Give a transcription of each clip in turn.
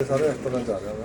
ਸਾਰੇ ਹਸਪਤਾਲਾਂ ਚ ਆ ਰਿਹਾ ਮੈਂ।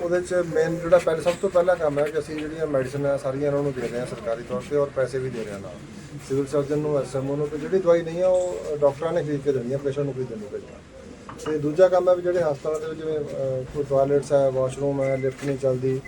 ਉਹਦੇ ਚ ਮੇਨ ਜਿਹੜਾ ਪਹਿਲੇ ਸਭ ਤੋਂ ਪਹਿਲਾ ਕੰਮ ਹੈ ਕਿ ਅਸੀਂ ਜਿਹੜੀਆਂ ਮੈਡੀਸਨ ਹੈ ਸਾਰੀਆਂ ਇਹਨਾਂ ਨੂੰ ਦੇ ਰਹੇ ਹਾਂ ਸਰਕਾਰੀ ਤੌਰ ਤੇ ਔਰ ਪੈਸੇ ਵੀ ਦੇ ਰਹੇ ਹਾਂ ਨਾਲ। ਸਿਵਲ ਸਰਜਨ ਨੂੰ ਐਸਐਮਓ ਨੂੰ ਤੇ ਜਿਹੜੀ ਦਵਾਈ ਨਹੀਂ ਹੈ ਉਹ ਡਾਕਟਰਾਂ ਨੇ ਖਰੀਦ ਕੇ ਦੇਣੀ ਹੈ ਪੇਸ਼ੈਂਟ ਨੂੰ ਖਰੀਦਣੀ ਪੈਂਦੀ ਤੇ ਦੂਜਾ ਕੰਮ ਹੈ ਵੀ ਜਿਹੜੇ ਹਸਪਤਾਲਾਂ ਦੇ ਵਿੱਚ ਜਿਵੇਂ ਕੋਈ ਟਾਇਲਟਸ ਹੈ ਵਾਸ਼ਰੂਮ ਹੈ ਲਿਫਟ ਨਹੀਂ ਚੱਲਦੀ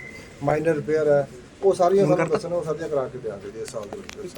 ਮਾਈਨਰ ਰਿਪੇਅਰ ਹੈ ਉਹ ਸਾਰੀਆਂ ਸਾਨੂੰ ਦੱਸਣ ਉਹ ਸਾਰੀਆਂ ਕਰਾ ਕੇ ਦਿਆਂਗੇ ਜੀ ਇਸ ਸਾਲ ਦੇ ਵਿੱਚ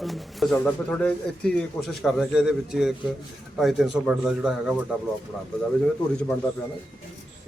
ਚੱਲਦਾ ਪਿਆ ਤੁਹਾਡੇ ਇੱਥੇ ਹੀ ਕੋਸ਼ਿਸ਼ ਕਰ ਰਹੇ ਕਿ ਇਹਦੇ ਵਿੱਚ ਇੱਕ 250 ਬੈੱਡ ਦਾ ਜਿਹੜਾ ਹੈਗਾ ਵੱਡਾ ਬਲਾਕ ਬਣਾਤਾ ਜਾਵੇ ਜਿਵੇਂ ਧੂਰੀ ਚ ਬਣਦਾ ਪਿਆ ਨਾ।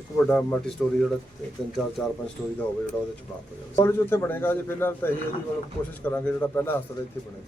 ਇੱਕ ਵੱਡਾ ਮਲਟੀ ਸਟੋਰੀ ਜਿਹੜਾ ਤਿ- ਤਿੰਨ ਚਾਰ ਚਾਰ ਪੰਜ ਸਟੋਰੀ ਦਾ ਹੋਵੇ ਜਿਹੜਾ ਉਹਦੇ ਚ ਬਣਾਤਾ ਜਾਵੇ। ਕਾਲਜ ਉੱਥੇ ਬਣੇਗਾ ਜੇ ਪਹਿਲਾਂ ਤਾਂ ਇਹੀ ਅਸੀਂ ਮਤਲਬ ਕੋਸ਼ਿਸ਼ ਕਰਾਂਗੇ ਜਿਹੜਾ ਪਹਿਲਾ ਹਸਪਤਾਲ ਇੱਥੇ ਬਣੇ।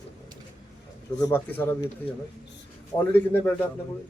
ਕਿਉਂਕਿ ਬਾਕੀ ਸਾਰਾ ਵੀ ਇੱਥੇ ਹੀ ਹੈ ਨਾ। ਆਲਰੇਡੀ ਕਿੰਨੇ ਬੈੱਡ ਆ ਆਪਣੇ ਕੋਲ?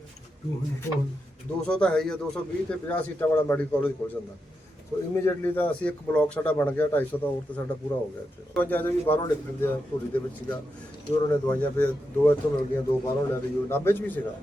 200 ਤਾਂ ਹੈ ਹੀ ਆ 220 ਤੇ 50 ਸੀਟਾਂ ਵਾਲਾ ਮੈਡੀਕਲ ਕਾਲਜ ਖੁੱਲ ਜਾਂਦਾ। ਸੋ ਇਮੀਡੀਏਟਲੀ ਤਾਂ ਅਸੀਂ ਇੱਕ ਬਲਾਕ ਸਾਡਾ ਬਣ ਗਿਆ 250 ਤਾਂ ਹੋਰ ਤਾਂ ਸਾਡਾ ਪੂਰਾ ਹੋ ਗਿਆ ਇੱਥੇ। ਦਵਾਈਆਂ ਵੀ ਬਾਹਰੋਂ ਲਿਖ ਦਿੰਦੇ ਆ, ਧੂਰੀ ਦੇ ਵਿੱਚ ਸੀਗਾ, ਜੋ ਉਹਨਾਂ ਨੇ ਦਵਾਈਆਂ ਫਿਰ ਦੋ ਇੱਥੋਂ ਮਿਲ ਗਈਆਂ, ਦੋ ਬਾਹਰੋਂ ਲੈ ਲਈ ਉਹ ਨਾਭੇ 'ਚ ਵੀ ਸੀਗਾ।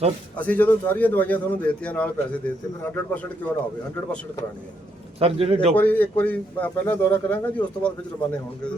ਸਰ ਅਸੀਂ ਜਦੋਂ ਸਾਰੀਆਂ ਦਵਾਈਆਂ ਤੁਹਾਨੂੰ ਦੇਤੀਆਂ ਨਾਲ ਪੈਸੇ ਦਿੱਤੇ ਫਿਰ 100% ਕਿਉਂ ਨਾ ਹੋਵੇ? 100% ਕਰਾਣੀ ਹੈ। ਸਰ ਜਿਹੜੇ ਇੱਕ ਵਾਰੀ ਇੱਕ ਵਾਰੀ ਮੈਂ ਪਹਿਲਾਂ ਦੌਰਾ ਕਰਾਂਗਾ ਜੀ ਉਸ ਤੋਂ ਬਾਅਦ ਫਿਰ ਰਵਾਨੇ ਹੋਣਗੇ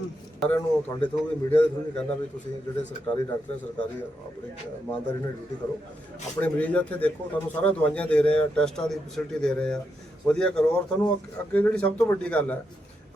ਸਾਰਿਆਂ ਨੂੰ ਤੁਹਾਡੇ ਥਰੂ ਵੀ ਮੀਡੀਆ ਦੇ ਥਰੂ ਵੀ ਕਹਿਣਾ ਵੀ ਤੁਸੀਂ ਜਿਹੜੇ ਸਰਕਾਰੀ ਡਾਕਟਰ ਹੈ ਸਰਕਾਰੀ ਆਪਣੀ ਇਮਾਨਦਾਰੀ ਨਾਲ ਡਿਊਟੀ ਕਰੋ। ਆਪਣੇ ਮਰੀਜ਼ ਇੱਥੇ ਦੇਖੋ ਤੁਹਾਨੂੰ ਸਾਰਾ ਦਵਾਈਆਂ ਦੇ ਰਹੇ ਆ ਟੈਸਟਾਂ ਦੀ ਫੈਸਿਲਿਟੀ ਦੇ ਰਹੇ ਆ। ਵਧੀਆ ਕਰੋ। ਔਰ ਤੁਹਾਨੂੰ ਅੱਗੇ ਜਿਹੜੀ ਸਭ ਤੋਂ ਵੱਡੀ ਗੱਲ ਹੈ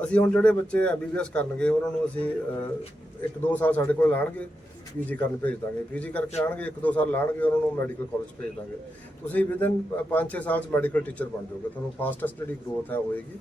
ਅਸੀਂ ਹੁਣ ਜਿਹੜੇ ਬੱਚੇ ਐਮਬੀਬੀਐਸ ਕਰਨਗੇ ਉਹਨਾਂ ਨੂੰ ਅਸੀਂ ਅਹ, ਇੱਕ ਦੋ ਸਾਲ ਸਾਡੇ ਕੋਲ ਲਾਣਗੇ ਪੀਜੀ ਕਰਨ ਭੇਜ ਦਾਂਗੇ। ਪੀਜੀ ਕਰਕੇ ਆਣਗੇ ਇੱਕ ਦੋ ਸਾਲ ਲਾਣਗੇ ਉਹਨਾਂ ਨੂੰ ਮੈਡੀਕਲ ਕਾਲਜ ਭੇਜ ਦਾਂਗੇ। ਤੁਸੀਂ ਵਿਦਨ 5-6 ਸਾਲ ਚ ਮੈਡੀਕਲ ਟੀਚਰ ਬਣ ਜਾਓਗੇ। ਤੁਹਾਨੂੰ ਫਾਸਟੈਸਟ ਜਿਹੜੀ ਗਰੋਥ ਹੈ ਹੋਏਗੀ।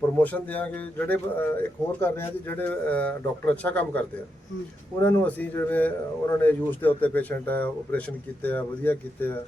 ਪ੍ਰੋਮੋਸ਼ਨ ਦੇਾਂਗੇ ਜਿਹੜੇ ਇੱਕ ਹੋਰ ਕਰ ਰਹੇ ਆ ਜੀ ਜਿਹੜੇ ਡਾਕਟਰ ਅੱਛਾ ਕੰਮ ਕਰਦੇ ਆ ਉਹਨਾਂ ਨੂੰ ਅਸੀਂ ਜਿਵੇਂ ਉਹਨਾਂ ਨੇ ਯੂਜ਼ ਦੇ ਉੱਤੇ ਪੇਸ਼ੈਂਟ ਹੈ ਆਪਰੇਸ਼ਨ ਕੀਤੇ ਆ ਵਧੀਆ ਕੀਤੇ ਆ।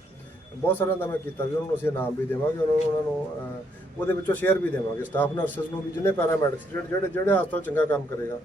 ਬਹੁਤ ਸਾਰਿਆਂ ਦਾ ਮੈਂ ਕੀਤਾ ਵੀ ਉਹਨਾਂ ਨੂੰ ਅਸੀਂ ਇਨਾਮ ਵੀ ਦੇਵਾਂਗੇ ਉਹਨਾਂ ਨੂੰ ਉਹਨਾਂ ਨੂੰ ਉਹਦੇ ਵਿੱਚੋਂ ਸ਼ੇਅਰ ਵੀ ਦੇਵਾਂਗੇ। ਸਟਾਫ ਨਰਸਸ ਨੂੰ ਵੀ, ਜਿੰਨੇ ਪੈਰਾਮੈਡਿਕਸ ਜਿਹੜੇ ਜਿਹੜੇ ਜਿਹੜੇ ਹਸਪਤਾਲ ਚੰਗਾ ਕੰਮ ਕਰੇਗਾ,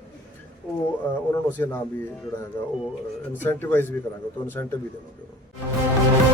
ਉਹ ਉਹਨਾਂ ਨੂੰ ਅਸੀਂ ਇਨਾਮ ਵੀ ਜਿਹੜਾ ਹੈਗਾ, ਉਹ ਇਨਸੈਂਟਿਵਾਈਜ਼ ਵੀ ਕਰਾਂਗੇ ਤੋਂ ਇਨਸੈਂਟਿਵ ਵੀ ਦੇਵਾਂਗੇ। ਉਹਨਾਂ